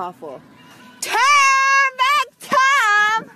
Awful. Turn back time!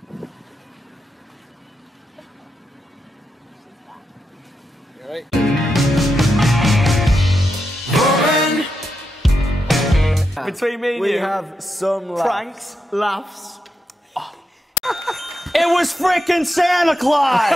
Between me and We you, have some laughs. pranks, laughs. Oh. It was freaking Santa Claus!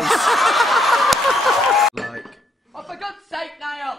Like, Oh, for God's sake, Niall!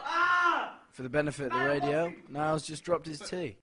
for the benefit of the radio, Niall's just dropped his tea.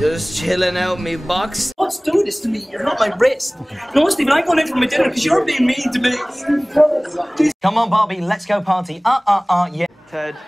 Just chilling out me box. What's doing this to me? You're not my wrist. No, Stephen, I'm going in for my dinner because you're being mean to me. Come on, Barbie, let's go party. Uh, uh, uh, yeah. Ted,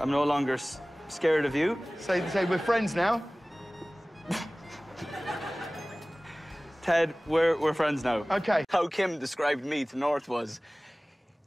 I'm no longer s- scared of you. Say, say we're friends now. Ted, we're, we're friends now. Okay. How Kim described me to North was,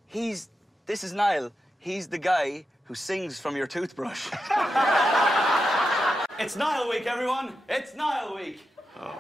he's, this is Niall, he's the guy who sings from your toothbrush. it's Niall week, everyone. It's Niall week. All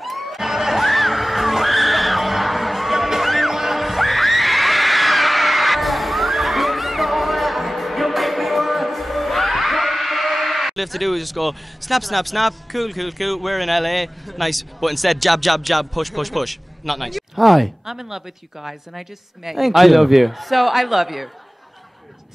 you have to do is just go snap, snap, snap. Cool, cool, cool. We're in LA. Nice. But instead, jab, jab, jab, push, push, push. Not nice. Hi. I'm in love with you guys, and I just met Thank you. you. I love you. So I love you.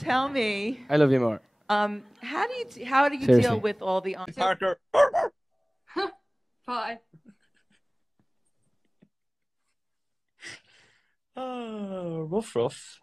Tell me, I love you more. Um, how do you how do you Seriously. deal with all the on Parker. Bye. Oh, rough, rough.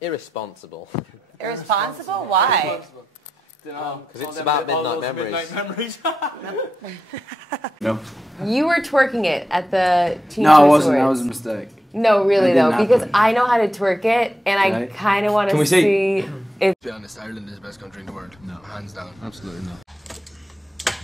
Irresponsible. Irresponsible? Why? Because oh. it's about midnight memories. No. You were twerking it at the Teen No, I Choice wasn't. That was a mistake. No, really though, didn't because. I know how to twerk it, and I Okay. kind of want to we see? see if To be honest, Ireland is the best country in the world. No. Hands down. Absolutely not.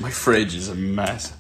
My fridge is a mess.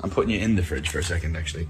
I'm putting you in the fridge for a second, actually.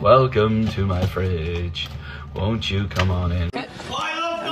Welcome to my fridge. Won't you come on in?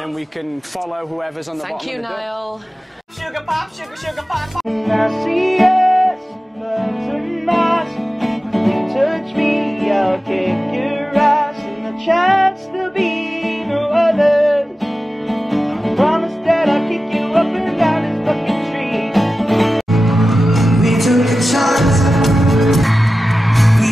And then we can follow whoever's on the Thank you, Niall. Sugar pop, sugar, sugar pop.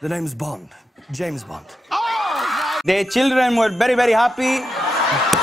The name's Bond. James Bond. Oh, The children were very, very happy.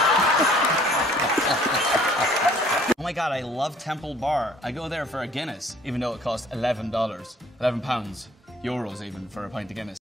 Oh my god, I love Temple Bar. I go there for a Guinness, even though it costs $11. 11 pounds. Euros even for a pint of Guinness.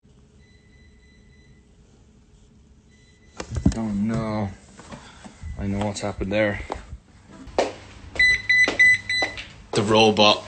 Oh no. I know what's happened there. The robot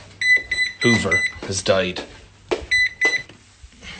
Hoover has died.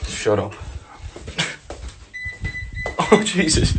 Shut up. Oh, Jesus.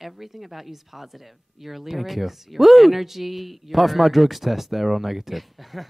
Everything about you is positive. Your you. lyrics, your Woo! energy, your Apart from my drugs test, they're all negative.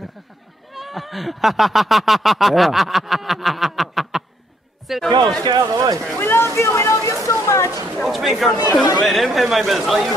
So Go, get out of the way. We love you. We love you so much. What you mean, girl? Wait, didn't pay my bills. I'll you.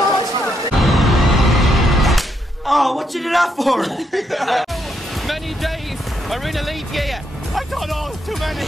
Oh, what you do that for? Many days are in a lead year. I thought, oh, too many.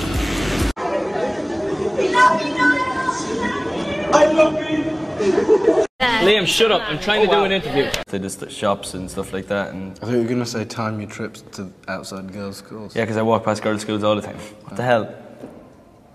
Liam, shut up. I'm trying to do an interview. They just shops and stuff like that. And I thought you were going to say time your trips to outside girls' schools. yeah, because I walk past girls' schools all the time. What the hell?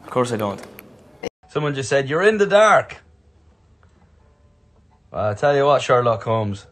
Of course I don't. Someone just said, You're in the dark. Well, I tell you what, Sherlock Holmes.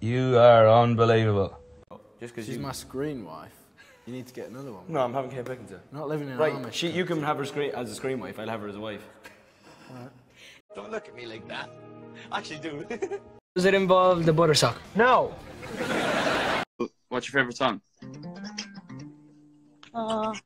You are unbelievable. Just because She's you. my screen wife. You need to get another one. No, I'm having Kate Beckinsale. Not living in Right, Amish. she, you can have her screen as a screen wife. I'll have her as a wife. Don't look at me like that. Actually, do. Does it involve the butter sock? No. What's your favorite song? Uh,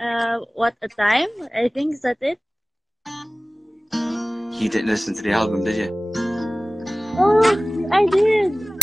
uh, what a time? I think that's it. You didn't listen to the album, did you? Oh, I did.